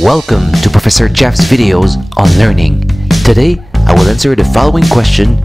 Welcome to Professor Jeff's videos on learning. Today, I will answer the following question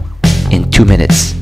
in two minutes.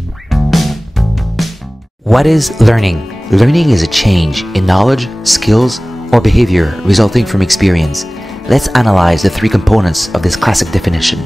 What is learning? Learning is a change in knowledge, skills, or behavior resulting from experience. Let's analyze the three components of this classic definition.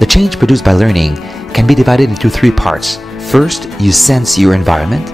The change produced by learning can be divided into three parts. First, you sense your environment,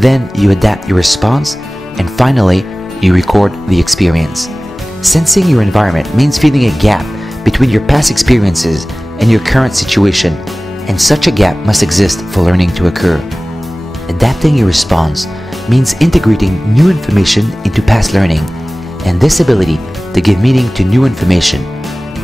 then you adapt your response, and finally, you record the experience. Sensing your environment means feeling a gap between your past experiences and your current situation, and such a gap must exist for learning to occur. Adapting your response means integrating new information into past learning, and this ability to give meaning to new information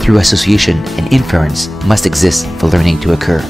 through association and inference must exist for learning to occur.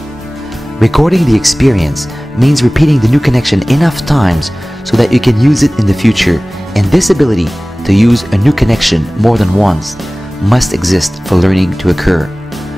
Recording the experience means repeating the new connection enough times so that you can use it in the future, and this ability to use a new connection more than once must exist for learning to occur.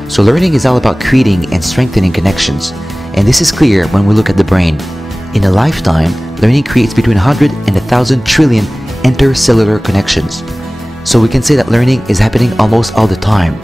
So learning is all about creating and strengthening connections, and this is clear when we look at the brain. In a lifetime, learning creates between 100 and 1000 trillion intercellular connections. So we can say that learning is happening almost all the time.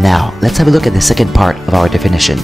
Now, let's have a look at the second part of our definition.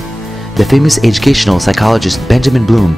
The famous educational psychologist Benjamin Bloom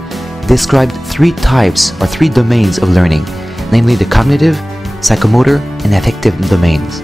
described three types or three domains of learning, namely the cognitive, psychomotor, and affective domains.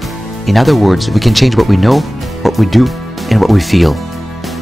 In other words, we can change what we know, what we do, and what we feel.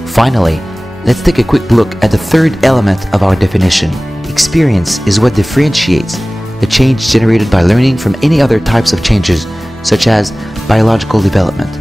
Finally, let's take a quick look at the third element of our definition. Experience is what differentiates the change generated by learning from any other types of changes, such as biological development.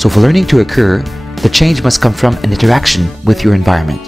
So for learning to occur, the change must come from an interaction with your environment.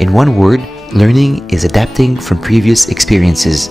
In one word, learning is adapting from previous experiences.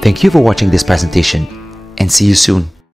Thank you for watching this presentation and see you soon.